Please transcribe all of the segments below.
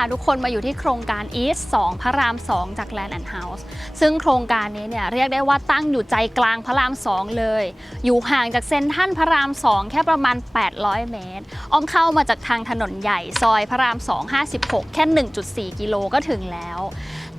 าทุกคนมาอยู่ที่โครงการ East 2 พระราม 2 จาก Land and House ซึ่งโครงการนี้เนี่ยเรียกได้ว่าตั้งอยู่ใจกลางพระราม 2 เลย อยู่ห่างจากเซ็นทรัลพระราม 2 แค่ประมาณ 800 เมตร อ้อมเข้ามาจากทางถนนใหญ่ซอยพระราม 2 56 แค่ 1.4 กิโลก็ถึงแล้ว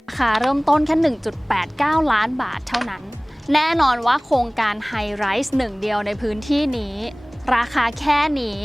ราคาเริ่มต้นแค่ 1.89 ล้านบาทเท่านั้น แน่นอนว่าโครงการไฮไรส์หนึ่งเดียวในพื้นที่นี้ ราคาแค่นี้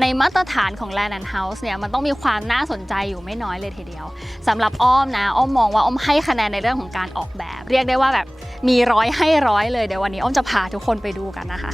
ในมาตรฐานของ Land and House เนี่ยมันต้องมีความน่าสนใจอยู่ไม่น้อยเลยทีเดียวสำหรับอ้อมนะ อ้อมมองว่าอ้อมให้คะแนนในเรื่องของการออกแบบ เรียกได้ว่าแบบมีร้อยให้ร้อยเลยเดี๋ยววันนี้อ้อมจะพาทุกคนไปดูกันนะคะ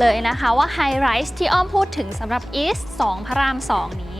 เลยนะคะว่าไฮไรส์ที่อ้อมพูดถึงสำหรับ East 2พระราม 2 นี้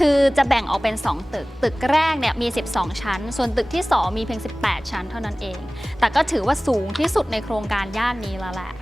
คือจะแบ่งออกเป็น 2 ตึก ตึกแรกเนี่ยมี 12 ชั้น ส่วนตึกที่ 2 มีเพียง 18 ชั้นเท่านั้นเอง แต่ก็ถือว่าสูงที่สุดในโครงการย่านนี้แล้วแหละ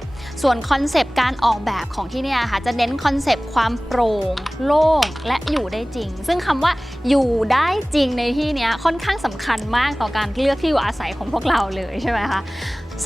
ส่วนคอนเซปต์การออกแบบของที่เนี่ยค่ะจะเน้นคอนเซปต์ความโปร่งโล่งและอยู่ได้จริง ซึ่งคำว่าอยู่ได้จริงในที่เนี้ยค่อนข้างสำคัญมากต่อการเลือกที่อยู่อาศัยของพวกเราเลยใช่ไหมคะ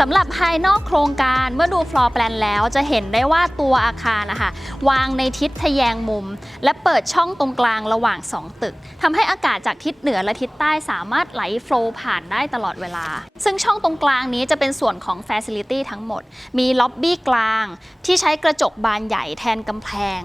สำหรับภายนอกโครงการเมื่อดูฟลอร์แปลนแล้วจะเห็นได้ว่าตัวอาคารนะคะวางในทิศทแยงมุม และเปิดช่องตรงกลางระหว่าง 2 ตึกทำให้อากาศจากทิศเหนือและทิศใต้สามารถไหลโฟล์ผ่านได้ตลอดเวลา ซึ่งช่องตรงกลางนี้จะเป็นส่วนของ Facility ทั้งหมด มีล็อบบี้กลางที่ใช้กระจกบานใหญ่แทนกำแพง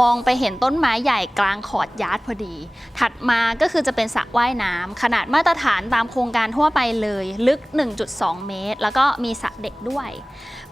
มองไปเห็นต้นไม้ใหญ่กลางขอดยาร์ดพอดี ถัดมาก็คือจะเป็นสระว่ายน้ำขนาดมาตรฐานตามโครงการทั่วไปเลย ลึก 1.2 เมตร แล้วก็มีสระเด็กด้วย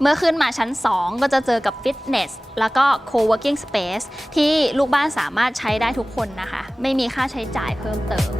เมื่อขึ้นมาชั้น 2 ก็จะเจอกับฟิตเนสแล้วก็โคเวิร์กิ้งสเปซที่ลูกบ้านสามารถใช้ได้ทุกคนนะคะ ไม่มีค่าใช้จ่ายเพิ่มเติม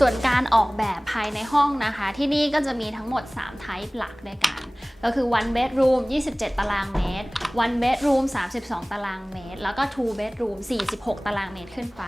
ส่วนการออกแบบภายในห้องนะคะ ที่นี่ก็จะมีทั้งหมด3 type หลักด้วยกัน ก็คือ one bedroom 27 ตารางเมตร one bedroom 32 ตารางเมตร แล้วก็ two bedroom 46 ตารางเมตรขึ้นไป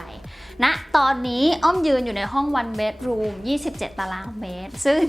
ณตอนนี้อ้อมยืนอยู่ในห้อง one bedroom 27 ตารางเมตร ซึ่ง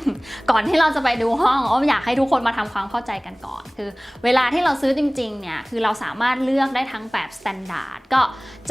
ก่อนที่เราจะไปดูห้องอ้อมอยากให้ทุกคนมาทำความเข้าใจกันก่อน คือ เวลาที่เราซื้อจริงๆเนี่ยคือเราสามารถเลือกได้ทั้งแบบ standard ก็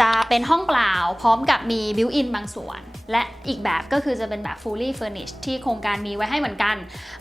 จะเป็นห้องเปล่าพร้อมกับมี built-in บางส่วน และอีกแบบก็คือจะเป็นแบบ fully furnished ที่โครงการมีไว้ให้เหมือนกัน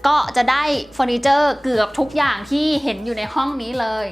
ก็จะได้เฟอร์นิเจอร์เกือบทุกอย่างที่เห็นอยู่ในห้องนี้เลย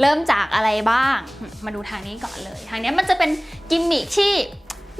เริ่มจากอะไรบ้าง มาดูทางนี้ก่อนเลย ทางนี้มันจะเป็นกิมมิคที่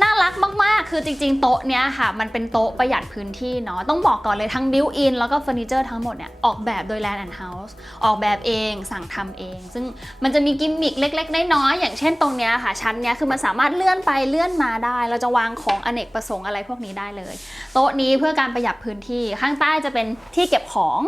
น่ารักมากๆ คือจริงๆ โต๊ะเนี้ยค่ะ มันเป็นโต๊ะประหยัดพื้นที่เนาะ ต้องบอกก่อนเลยทั้งบิวอินแล้วก็เฟอร์นิเจอร์ทั้งหมดเนี่ย ออกแบบโดย Land and House ออกแบบเอง สั่งทำเอง ซึ่งมันจะมีกิมมิคเล็กๆ น้อยๆ อย่างเช่นตรงเนี้ยค่ะ ชั้นเนี้ยคือมันสามารถเลื่อนไปเลื่อนมาได้ เราจะวางของอเนกประสงค์อะไรพวกนี้ได้เลย โต๊ะนี้เพื่อการประหยัดพื้นที่ ข้างใต้จะเป็นที่เก็บของ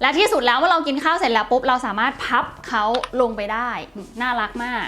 และที่สุดแล้วเมื่อเรากินข้าวเสร็จแล้วปุ๊บ เราสามารถพับเขาลงไปได้ น่ารักมาก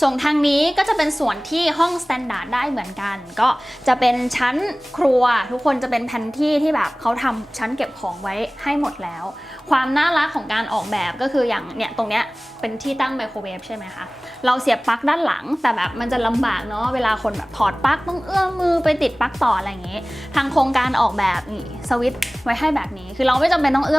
ส่วนทางนี้ก็จะเป็นส่วนที่ห้องสแตนดาร์ดได้เหมือนกัน ก็จะเป็นชั้นครัว ทุกคนจะเป็นแผนที่ที่แบบเขาทำชั้นเก็บของไว้ให้หมดแล้ว ความน่ารักของการออกแบบก็คืออย่างเนี่ยตรงเนี้ยเป็นที่ตั้งไมโครเวฟใช่ไหมคะ เราเสียบปลั๊กด้านหลัง แต่แบบมันจะลำบากเนาะเวลาคนแบบถอดปลั๊กต้องเอื้อมมือไปติดปลั๊กต่ออะไรอย่างงี้ ทางโครงการออกแบบนี่สวิตช์ไว้ให้แบบนี้ คือเราไม่จำเป็นต้องเอื้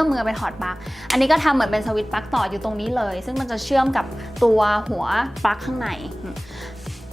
อมมือไปถอดปลั๊ก อันนี้ก็ทำเหมือนเป็นสวิตช์ปลั๊กต่ออยู่ตรงนี้เลย ซึ่งมันจะเชื่อมกับตัวหัวปลั๊กข้างใน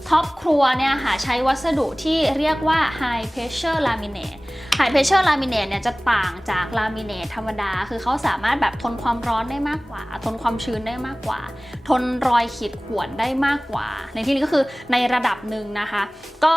ท็อปครัวเนี่ยค่ะใช้วัสดุที่เรียกว่า high pressure laminate ไฮเพรสเชอร์ลามิเนตเนี่ยจะต่างจากลามิเนตธรรมดา คือเขาสามารถแบบทนความร้อนได้มากกว่า ทนความชื้นได้มากกว่า ทนรอยขีดข่วนได้มากกว่า ในที่นี้ก็คือในระดับหนึ่งนะคะ ก็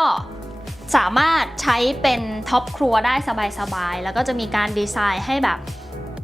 สามารถใช้เป็นท็อปครัวได้สบายๆ แล้วก็จะมีการดีไซน์ให้แบบ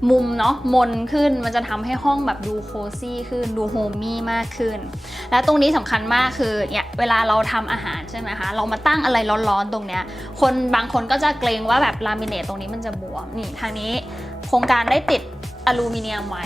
มุมเนาะมนขึ้นมันจะทำให้ห้องแบบดูโคซี่ขึ้นดูโฮมี่มากขึ้น และตรงนี้สำคัญมากคือเนี่ยเวลาเราทำอาหารใช่ไหมคะเรามาตั้งอะไรร้อนๆตรงเนี้ยคนบางคนก็จะเกรงว่าแบบลามิเนตตรงนี้มันจะบวมนี่ทางนี้โครงการได้ติดอลูมิเนียมไว้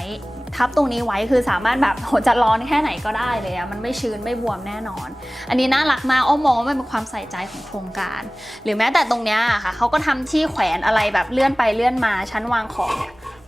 ทับตรงนี้ไว้คือสามารถแบบโหจะร้อนแค่ไหนก็ได้เลยอะมันไม่ชื้นไม่บวมแน่นอน อันนี้น่ารักมากอ้อมองว่ามันเป็นความใส่ใจของโครงการ หรือแม้แต่ตรงเนี้ยค่ะเขาก็ทำที่แขวนอะไรแบบเลื่อนไปเลื่อนมาชั้นวางของ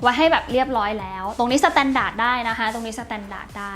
ไว้ให้แบบเรียบร้อยแล้ว ตรงนี้สแตนดาร์ดได้นะคะ ตรงนี้สแตนดาร์ดได้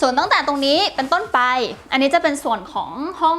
ส่วนตั้งแต่ตรงนี้เป็นต้นไป อันนี้จะเป็นส่วนของห้อง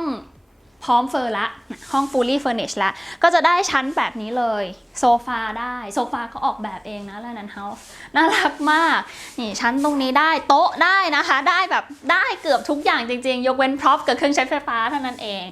พร้อมเฟอร์ละ ห้อง fully furnished ละ ก็จะได้ชั้นแบบนี้เลย โซฟาได้ โซฟาก็ออกแบบเองนะแลนั้นเฮาส์น่ารักมาก นี่ชั้นตรงนี้ได้ โต๊ะได้นะคะ ได้แบบ ได้เกือบทุกอย่างจริง ๆ ยกเว้นพร็อพกับเครื่องใช้ไฟฟ้าเท่านั้นเอง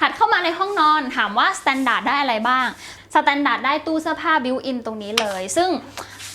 ถัดเข้ามาในห้องนอน ถามว่าสแตนดาร์ดได้อะไรบ้าง สแตนดาร์ดได้ตู้เสื้อผ้าบิวอินตรงนี้เลย ซึ่ง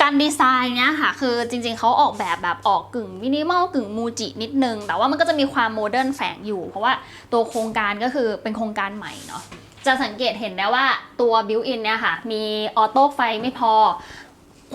การดีไซน์เนี้ยค่ะ คือจริงๆเขาออกแบบแบบออกกึ่งมินิมอลกึ่งมูจินิดนึง แต่ว่ามันก็จะมีความโมเดิร์นแฝงอยู่ เพราะว่าตัวโครงการก็คือเป็นโครงการใหม่เนาะจะสังเกตเห็นได้ว่าตัวบิวอินเนี่ยค่ะ มีออโต้ไฟไม่พอ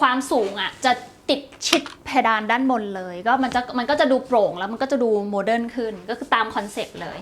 ความสูงอะจะติดชิดเพดานด้านบนเลย ก็มันจะมันก็จะดูโปร่งแล้วมันก็จะดูโมเดิร์นขึ้นก็คือตามคอนเซ็ปต์เลย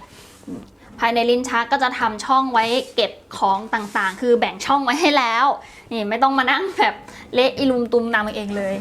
ภายในลิ้นชักก็จะทำช่องไว้เก็บของต่างๆ คือแบ่งช่องไว้ให้แล้ว นี่ไม่ต้องมานั่งแบบเละอิลุมตุมนำเองเลย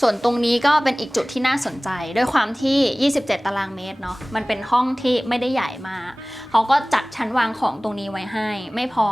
ส่วนตรงนี้ก็เป็นอีกจุดที่น่าสนใจ ด้วยความที่ 27 ตารางเมตรเนาะมันเป็นห้องที่ไม่ได้ใหญ่มากเขาก็จัดชั้นวางของตรงนี้ไว้ให้ ไม่พอ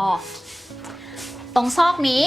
ตรงซอกนี้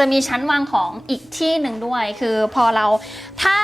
จะมีชั้นวางของอีกที่หนึ่งด้วย คือพอเราถ้า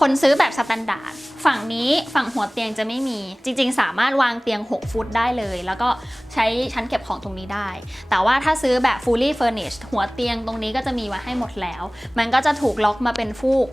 คนซื้อแบบสแตนดาร์ดฝั่งนี้ฝั่งหัวเตียงจะไม่มีจริง ๆ สามารถวางเตียง 6 ฟุตได้เลย แล้วก็ใช้ชั้นเก็บของตรงนี้ได้ แต่ว่าถ้าซื้อแบบ fully furnished หัวเตียงตรงนี้ก็จะมีไว้ให้หมดแล้ว มันก็จะถูกล็อกมาเป็นฟูก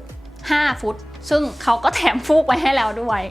5 ฟุต ซึ่งเขาก็แถมฟูกไว้ให้แล้วด้วย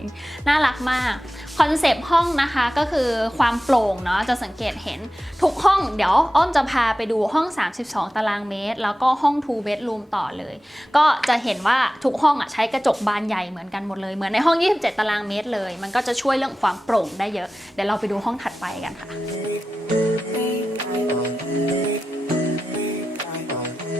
น่ารักมาก คอนเซปต์ห้องนะคะก็คือความโปร่งเนาะจะสังเกตเห็นทุกห้องเดี๋ยวอ้อมจะพาไปดูห้อง 32 ตารางเมตร แล้วก็ห้อง 2 bedroom ต่อเลย ก็จะเห็นว่าทุกห้องอะใช้กระจกบานใหญ่เหมือนกันหมดเลย เหมือนในห้อง 27 ตารางเมตรเลย มันก็จะช่วยเรื่องความโปร่งได้เยอะ เดี๋ยวเราไปดูห้องถัดไปกันค่ะ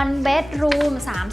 one bedroom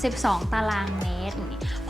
32 ตาราง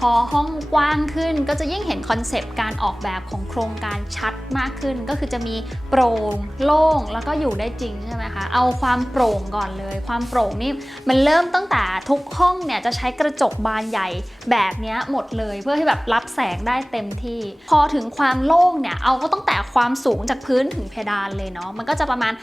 อห้องกว้างขึ้น ก็จะยิ่งเห็นคอนเซปต์การออกแบบของโครงการชัดมากขึ้น ก็คือจะมีโปร่งโล่งแล้วก็อยู่ได้จริงใช่ไหมคะเอาความโปร่งก่อนเลย ความโปร่งนี่มันเริ่มตั้งแต่ทุกห้องเนี่ยจะใช้กระจกบานใหญ่แบบนี้หมดเลย เพื่อให้แบบรับแสงได้เต็มที่ พอถึงความโล่งเนี่ยเอาก็ตั้งแต่ความสูงจากพื้นถึงเพดานเลยเนาะมันก็จะประมาณ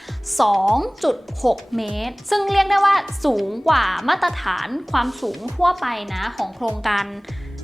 2.6 เมตร ซึ่งเรียกได้ว่าสูงกว่ามาตรฐานความสูงทั่วไปนะของโครงการ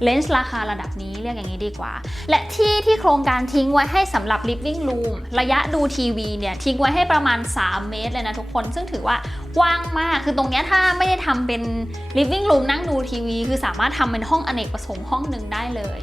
เลนส์ราคาระดับนี้เรียกอย่างนี้ดีกว่า และที่ที่โครงการทิ้งไว้ให้สำหรับ living room ระยะดูทีวีเนี่ยทิ้งไว้ให้ประมาณ 3 เมตรเลยนะทุกคน ซึ่งถือว่ากว้างมาก คือตรงนี้ถ้าไม่ได้ทำเป็น living room นั่งดูทีวี คือสามารถทำเป็นห้องอเนกประสงค์ห้องหนึ่งได้เลย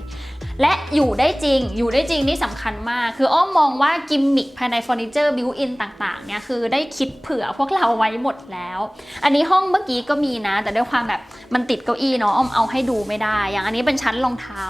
และอยู่ได้จริง อยู่ได้จริงนี่สำคัญมาก คืออ้อมมองว่ากิมมิคภายในเฟอร์นิเจอร์บิวอินต่างๆ เนี่ยคือได้คิดเผื่อพวกเราไว้หมดแล้ว อันนี้ห้องเมื่อกี้ก็มีนะ แต่ด้วยความแบบมันติดเก้าอี้เนาะอ้อมเอาให้ดูไม่ได้ อย่างอันนี้เป็นชั้นรองเท้า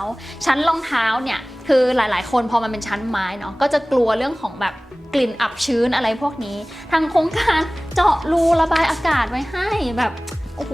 ชั้นรองเท้าเนี่ยคือหลายๆ คนพอมันเป็นชั้นไม้เนาะก็จะกลัวเรื่องของแบบกลิ่นอับชื้นอะไรพวกนี้ ทางโครงการเจาะรูระบายอากาศไว้ให้แบบ โอ้โห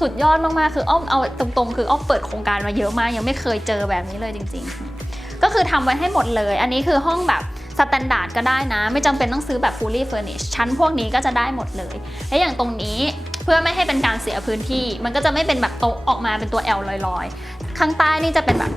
สุดยอดมากๆ คืออ้อมเอาตรงๆ คืออ้อมเปิดโครงการมาเยอะมาก ยังไม่เคยเจอแบบนี้เลยจริง ๆ ก็คือทำไว้ให้หมดเลย อันนี้คือห้องแบบสแตนดาร์ดก็ได้นะ ไม่จำเป็นต้องซื้อแบบ fully furnished ชั้นพวกนี้ก็จะได้หมดเลย และอย่างตรงนี้เพื่อไม่ให้เป็นการเสียพื้นที่ มันก็จะไม่เป็นแบบโต๊ะออกมาเป็นตัว L ลอยๆ ข้างใต้นี่จะเป็นแบบ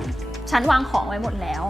ชั้นวางของไว้หมดแล้ว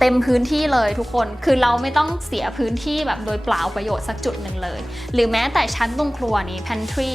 เต็มพื้นที่เลยทุกคนคือเราไม่ต้องเสียพื้นที่แบบโดยเปล่าประโยชน์สักจุดหนึ่งเลย หรือแม้แต่ชั้นตรงครัวนี้ pantry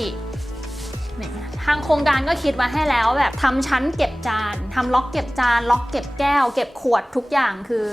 ทางโครงการก็คิดมาให้แล้วแบบทำชั้นเก็บจานทำล็อกเก็บจาน ล็อกเก็บแก้ว เก็บขวดทุกอย่างคือ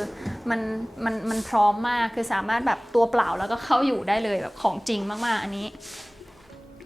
มันมันมันพร้อมมากคือสามารถแบบตัวเปล่าแล้วก็เข้าอยู่ได้เลยแบบของจริงมากๆ อันนี้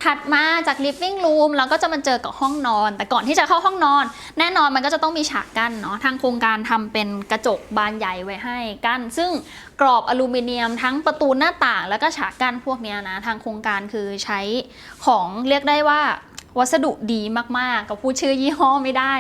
ถัดมาจาก living room เราก็จะมาเจอกับห้องนอน แต่ก่อนที่จะเข้าห้องนอน แน่นอนมันก็จะต้องมีฉากกั้นเนาะทางโครงการทำเป็นกระจกบานใหญ่ไว้ให้กั้น ซึ่งกรอบอลูมิเนียมทั้งประตูหน้าต่าง แล้วก็ฉากกั้นพวกเนี้ยนะ ทางโครงการคือใช้ของเรียกได้ว่า วัสดุดีมากๆกับพูดชื่อยี่ห้อไม่ได้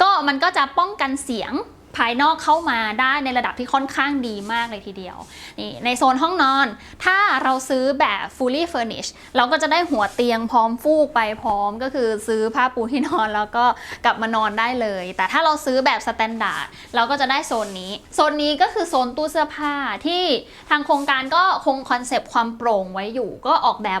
ก็มันก็จะป้องกันเสียงภายนอกเข้ามาได้ในระดับที่ค่อนข้างดีมากเลยทีเดียวนี่ในโซนห้องนอน ถ้าเราซื้อแบบ fully furnished เราก็จะได้หัวเตียงพร้อมฟูกไปพร้อม ก็คือซื้อผ้าปูที่นอนแล้วก็กลับมานอนได้เลย แต่ถ้าเราซื้อแบบ standard เราก็จะได้โซนนี้ โซนนี้ก็คือโซนตู้เสื้อผ้าที่ทางโครงการก็คงคอนเซปต์ความโปร่งไว้อยู่ ก็ออกแบบ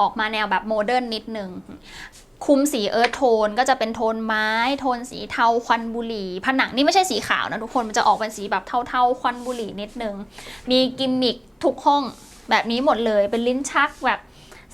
ออกมาแนวแบบโมเดิร์นนิดนึง คุมสีเอิร์ธโทนก็จะเป็นโทนไม้ โทนสีเทาควันบุหรี่ ผนังนี่ไม่ใช่สีขาวนะทุกคนมันจะออกเป็นสีแบบเทาๆควันบุหรี่นิดนึง มีกิมมิคทุกห้องแบบนี้หมดเลยเป็นลิ้นชักแบบ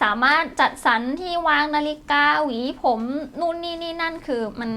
สามารถจัดสรรที่วางนาฬิกาหวีผมนู่นนี่นี่นั่นคือมัน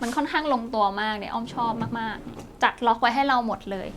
มันค่อนข้างลงตัวมากเนี่ยอ้อมชอบมากๆ จัดล็อกไว้ให้เราหมดเลย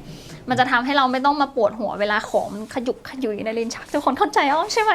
มันจะทำให้เราไม่ต้องมาปวดหัวเวลาของมันขยุกขยุยในลิ้นชักทุกคนเข้าใจอ้อมใช่ไหม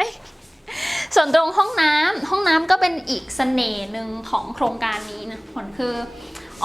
ส่วนตรงห้องน้ำห้องน้ำก็เป็นอีกเสน่ห์หนึ่งของโครงการนี้นะผลคือ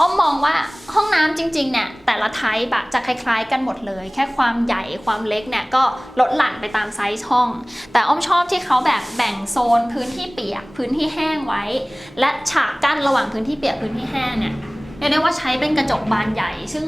อ้อมมองว่าห้องน้ำจริงๆเนี่ยแต่ละไทป์อะจะคล้ายๆ กันหมดเลย แค่ความใหญ่ความเล็กเนี่ยก็ลดหลั่นไปตามไซส์ห้อง แต่อ้อมชอบที่เขาแบบแบ่งโซนพื้นที่เปียกพื้นที่แห้งไว้ และฉากกั้นระหว่างพื้นที่เปียกพื้นที่แห้งเนี่ยเรียกได้ว่าใช้เป็นกระจกบานใหญ่ ซึ่ง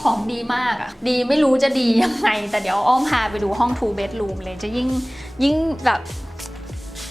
ของดีมากอะดีไม่รู้จะดียังไง แต่เดี๋ยวอ้อมพาไปดูห้อง two bedroom เลยจะยิ่งยิ่งแบบ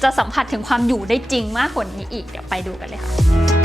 จะสัมผัสถึงความอยู่ได้จริงมากกว่านี้อีก เดี๋ยวไปดูกันเลยค่ะ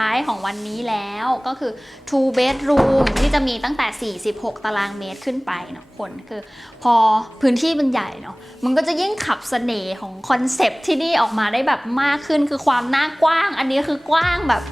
ท้ายของวันนี้แล้วก็คือ two bedroom ที่จะมีตั้งแต่ 46 ตารางเมตรขึ้นไปเนาะคนคือพอพื้นที่มันใหญ่เนาะมันก็จะยิ่งขับเสน่ห์ของคอนเซปต์ที่นี่ออกมาได้แบบมากขึ้นคือความหน้ากว้าง อันนี้คือกว้างแบบ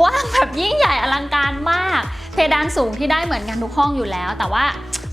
กว้างแบบยิ่งใหญ่อลังการมาก เพดานสูงที่ได้เหมือนกันทุกห้องอยู่แล้ว แต่ว่า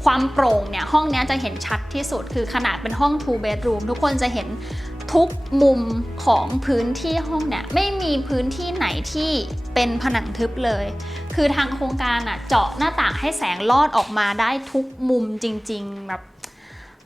ความโปร่งเนี่ยห้องนี้จะเห็นชัดที่สุดคือขนาดเป็นห้อง two bedroom ทุกคนจะเห็น ทุกมุมของพื้นที่ห้องเนี่ยไม่มีพื้นที่ไหนที่เป็นผนังทึบเลย คือทางโครงการอะเจาะหน้าต่างให้แสงลอดออกมาได้ทุกมุมจริง ๆ แบบ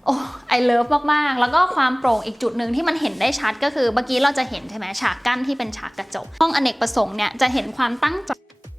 โอ้ไอเลิฟมาก ๆ แล้วก็ความโปร่งอีกจุดหนึ่งที่มันเห็นได้ชัดก็คือเมื่อกี้เราจะเห็นใช่ไหมฉากกั้นที่เป็นฉากกระจก ห้องอเนกประสงค์เนี่ยจะเห็นความตั้งใจ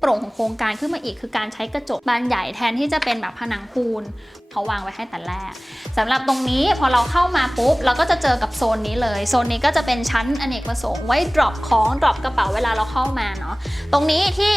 ปร่งของโครงการขึ้นมาอีกคือการใช้กระจกบานใหญ่แทนที่จะเป็นแบบผนังปูนเขาวางไว้ให้แต่แรกสำหรับตรงนี้พอเราเข้ามาปุ๊บ เราก็จะเจอกับโซนนี้เลยโซนนี้ก็จะเป็นชั้นอเนกประสงค์ไว้ drop ของ drop กระเป๋าเวลาเราเข้ามาเนาะตรงนี้ที่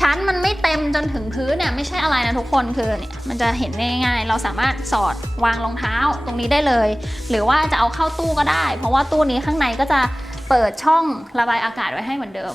ชั้นมันไม่เต็มจนถึงพื้นเนี่ยไม่ใช่อะไรนะทุกคนคือเนี่ยมันจะเห็นง่ายๆ เราสามารถสอดวางรองเท้าตรงนี้ได้เลย หรือว่าจะเอาเข้าตู้ก็ได้ เพราะว่าตู้นี้ข้างในก็จะเปิดช่องระบายอากาศไว้ให้เหมือนเดิม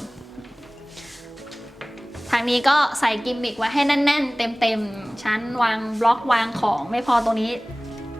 ทางนี้ก็ใส่กิมมิกไว้ให้แน่น ๆ เต็มๆชั้นวางบล็อกวางของไม่พอตรงนี้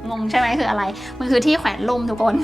งงใช่ไหมคืออะไร มันคือที่แขวนล่มทุกคน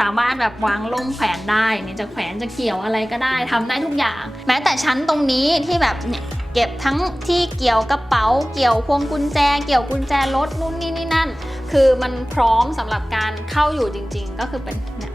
สามารถแบบวางล่มแขวนได้เนี่ยจะแขวนจะเกี่ยวอะไรก็ได้ทำได้ทุกอย่าง แม้แต่ชั้นตรงนี้ที่แบบเนี่ยเก็บทั้งที่เกี่ยวกระเป๋า เกี่ยวพวงกุญแจ เกี่ยวกุญแจรถนู่นนี่นี่นั่น คือมันพร้อมสำหรับการเข้าอยู่จริง ๆ ก็คือเป็นเนี่ย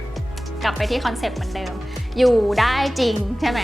กลับไปที่คอนเซปต์เหมือนเดิม อยู่ได้จริงใช่ไหม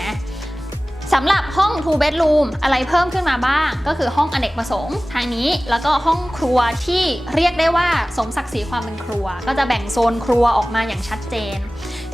สำหรับห้อง two bedroom อะไรเพิ่มขึ้นมาบ้าง ก็คือห้องอเนกประสงค์ทางนี้ แล้วก็ห้องครัวที่เรียกได้ว่าสมศักดิ์ศรีความเป็นครัว ก็จะแบ่งโซนครัวออกมาอย่างชัดเจน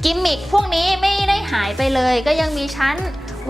กิมมิคพวกนี้ไม่ได้หายไปเลย ก็ยังมีชั้น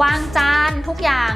วางจานทุกอย่าง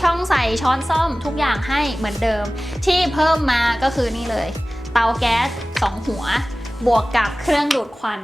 ช่องใส่ช้อนซ่อมทุกอย่างให้เหมือนเดิม ที่เพิ่มมาก็คือนี่เลย เตาแก๊สสองหัว บวกกับเครื่องดูดควัน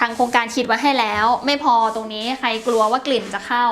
ทางโครงการคิดไว้ให้แล้ว ไม่พอตรงนี้ใครกลัวว่ากลิ่นจะเข้า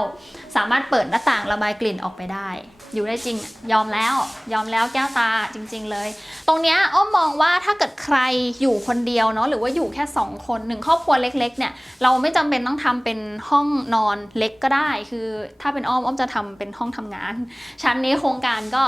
สามารถเปิดหน้าต่างระบายกลิ่นออกไปได้ อยู่ได้จริง ยอมแล้ว ยอมแล้วแก้วตาจริง ๆ เลย ตรงเนี้ยอ้อมมองว่าถ้าเกิดใครอยู่คนเดียวเนาะหรือว่าอยู่แค่ 2 คนหนึ่งครอบครัวเล็ก ๆ เนี่ยเราไม่จำเป็นต้องทำเป็นห้องนอนเล็กก็ได้ คือถ้าเป็นอ้อมอ้อมจะทำเป็นห้องทำงาน ชั้นนี้โครงการก็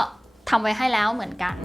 ทำไว้ให้แล้วเหมือนกัน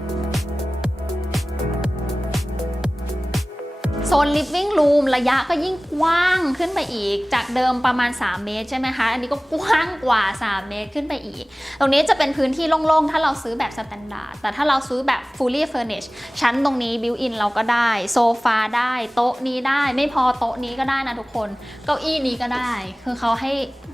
โซน living room ระยะก็ยิ่งกว้างขึ้นไปอีก จากเดิมประมาณ 3 เมตรใช่ไหมคะ อันนี้ก็กว้างกว่า 3 เมตรขึ้นไปอีก ตรงนี้จะเป็นพื้นที่โล่งๆ ถ้าเราซื้อแบบ standard แต่ถ้าเราซื้อแบบ fully furnished ชั้นตรงนี้ built in เราก็ได้ โซฟาได้ โต๊ะนี้ได้ ไม่พอโต๊ะนี้ก็ได้นะทุกคน เก้าอี้นี้ก็ได้ คือเขาให้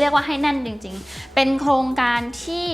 เรียกว่าให้แน่นจริง ๆ เป็นโครงการที่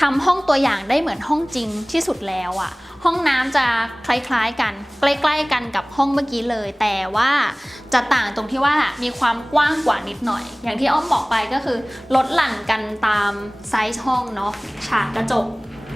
ทำห้องตัวอย่างได้เหมือนห้องจริงที่สุดแล้วอะ ห้องน้ำจะคล้ายๆกันใกล้ๆกันกับห้องเมื่อกี้เลย แต่ว่าจะต่างตรงที่ว่ามีความกว้างกว่านิดหน่อย อย่างที่อ้อมบอกไปก็คือ ลดหลั่นกันตามไซส์ห้องเนาะฉากกระจก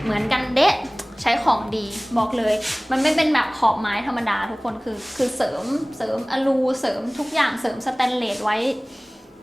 เหมือนกันเดะใช้ของดีบอกเลย มันไม่เป็นแบบขอบไม้ธรรมดาทุกคนคือ คือเสริมเสริมอลูเสริมทุกอย่างเสริมสแตนเลสไว้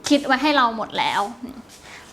คิดไว้ให้เราหมดแล้ว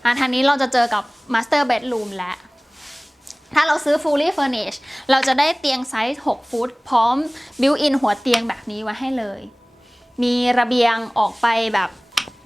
อะทางนี้เราจะเจอกับ Master Bedroom แล้ว ถ้าเราซื้อ fully furnished เราจะได้เตียงไซส์ 6 ฟุต พร้อม built in หัวเตียงแบบนี้ไว้ให้เลย มีระเบียงออกไปแบบ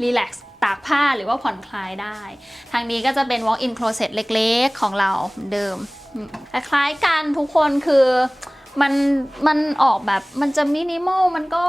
รีแลกซ์ตากผ้าหรือว่าผ่อนคลายได้ ทางนี้ก็จะเป็น walk in closet เล็กๆ ของเราเหมือนเดิมอืมคล้ายๆกันทุกคนคือมันมันออกแบบมันจะมินิมอลมันก็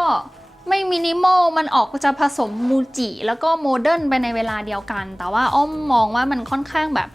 ไม่มินิมอลมันออกจะผสมมูจิแล้วก็โมเดิร์นไปในเวลาเดียวกัน แต่ว่าอ้อมมองว่ามันค่อนข้างแบบ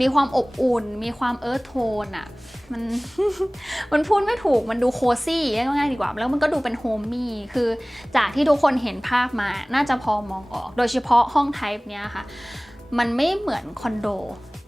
มีความอบอุ่น มีความเอิร์ธโทนอะมัน มันพูดไม่ถูก มันดูโคซี่ง่ายๆดีกว่า แล้วมันก็ดูเป็นโฮมมี่ คือจากที่ทุกคนเห็นภาพมา น่าจะพอมองออก โดยเฉพาะห้องไทป์เนี้ยค่ะ มันไม่เหมือนคอนโด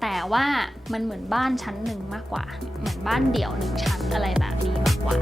แต่ว่ามันเหมือนบ้านชั้นหนึ่งมากกว่า เหมือนบ้านเดี่ยวหนึ่งชั้นอะไรแบบนี้มากกว่า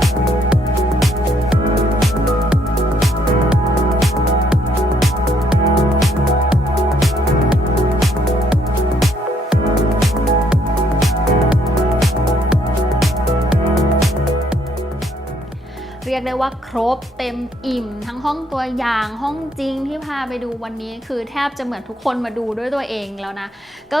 ยกว่าครบเต็มอิ่ม ทั้งห้องตัวอย่างห้องจริงที่พาไปดูวันนี้ คือแทบจะเหมือนทุกคนมาดูด้วยตัวเองแล้วนะก็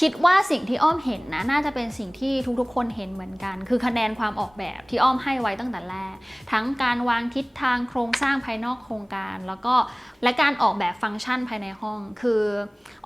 คิดว่าสิ่งที่อ้อมเห็นนะน่าจะเป็นสิ่งที่ทุกๆ คนเห็นเหมือนกัน คือคะแนนความออกแบบที่อ้อมให้ไว้ตั้งแต่แรก ทั้งการวางทิศทางโครงสร้างภายนอกโครงการ แล้วก็และการออกแบบฟังก์ชันภายในห้อง คือ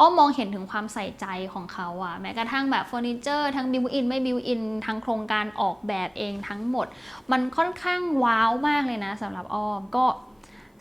อ้อมมองเห็นถึงความใส่ใจของเขาอะแม้กระทั่งแบบเฟอร์นิเจอร์ทั้งบิวอินไม่บิวอินทั้งโครงการออกแบบเองทั้งหมด มันค่อนข้างว้าวมากเลยนะสำหรับอ้อมก็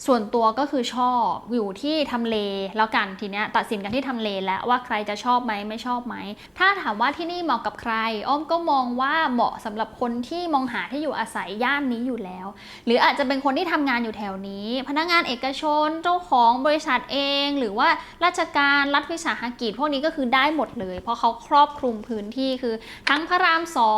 ส่วนตัวก็คือชอบอยู่ที่ทำเลแล้วกันทีเนี้ยตัดสินกันที่ทำเลแล้วว่าใครจะชอบไหมไม่ชอบไหม ถ้าถามว่าที่นี่เหมาะกับใคร อ้อมก็มองว่าเหมาะสำหรับคนที่มองหาที่อยู่อาศัยย่านนี้อยู่แล้ว หรืออาจจะเป็นคนที่ทำงานอยู่แถวนี้ พนักงานเอกชนเจ้าของบริษัทเอง หรือว่าราชการรัฐวิสาหกิจพวกนี้ก็คือได้หมดเลย เพราะเขาครอบคลุมพื้นที่คือ ทั้งพระรามสอ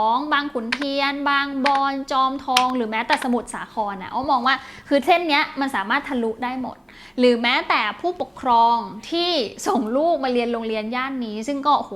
งบางขุนเทียน บางบอนจอมทอง หรือแม้แต่สมุทรสาครนะอ้อมมองว่าคือเส้นเนี้ยมันสามารถทะลุได้หมด หรือแม้แต่ผู้ปกครองที่ส่งลูกมาเรียนโรงเรียนย่านนี้ ซึ่งก็โอ้โห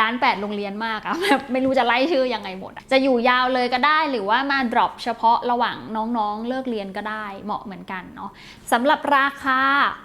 ล้านแปดโรงเรียนมากอะแบบไม่รู้จะไล่ชื่อยังไงหมด จะอยู่ยาวเลยก็ได้หรือว่ามา drop เฉพาะระหว่างน้องๆ เลิกเรียนก็ได้เหมาะเหมือนกันเนาะสำหรับราคา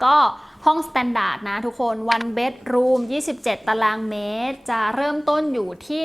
ก็ห้องสแตนดาร์ดนะทุกคน one bedroom 27 ตารางเมตร จะเริ่มต้นอยู่ที่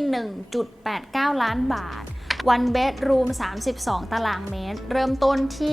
1.89 ล้านบาท one bedroom 32 ตารางเมตร เริ่มต้นที่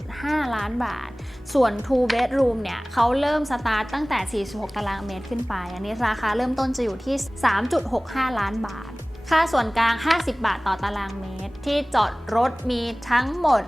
2.5 ล้านบาท ส่วน 2 bedroom เนี่ยเขาเริ่มสตาร์ตตั้งแต่ 46 ตารางเมตรขึ้นไป อันนี้ราคาเริ่มต้นจะอยู่ที่ 3.65 ล้านบาท ค่าส่วนกลาง 50 บาทต่อตารางเมตร ที่จอดรถมีทั้งหมด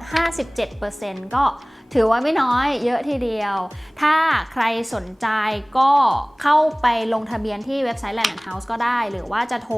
57%ก็ ถือว่าไม่น้อยเยอะทีเดียว ถ้าใครสนใจก็เข้าไปลงทะเบียนที่เว็บไซต์ Land and House ก็ได้ หรือว่าจะโทร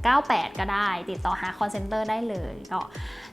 1198 ก็ได้ ติดต่อหา call center ได้เลยก็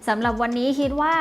สำหรับวันนี้คิดว่า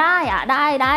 ได้อะได้ได้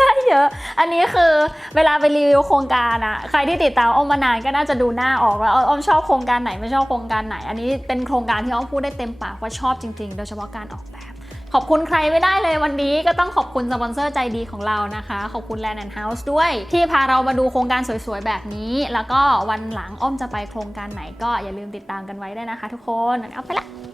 ได้เยอะ อันนี้คือเวลาไปรีวิวโครงการอะใครที่ติดตามอ้อมมานานก็น่าจะดูหน้าออกแล้วอ้อมชอบโครงการไหนไม่ชอบโครงการไหน อันนี้เป็นโครงการที่อ้อมพูดได้เต็มปากว่าชอบจริง ๆ โดยเฉพาะการออกแบบ ขอบคุณใครไม่ได้เลยวันนี้ก็ต้องขอบคุณสปอนเซอร์ใจดีของเรานะคะ ขอบคุณแลนด์แอนด์เฮาส์ด้วย ที่พาเรามาดูโครงการสวยๆ แบบนี้ แล้วก็วันหลังอ้อมจะไปโครงการไหนก็อย่าลืมติดตามกันไว้ได้นะคะทุกคนเอาไปละ